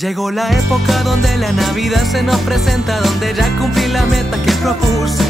Llegó la época donde la Navidad se nos presenta, donde ya cumplí la meta que propuse.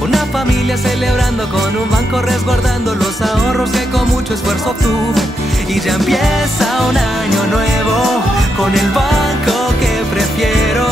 Una familia celebrando con un banco resguardando los ahorros que con mucho esfuerzo obtuve. Y ya empieza un año nuevo con el banco que prefiero.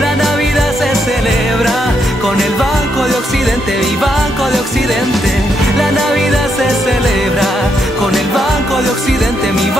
La Navidad se celebra con el Banco de Occidente y Banco de Occidente. La Navidad se celebra con el Banco de Occidente, mi Banco de Occidente.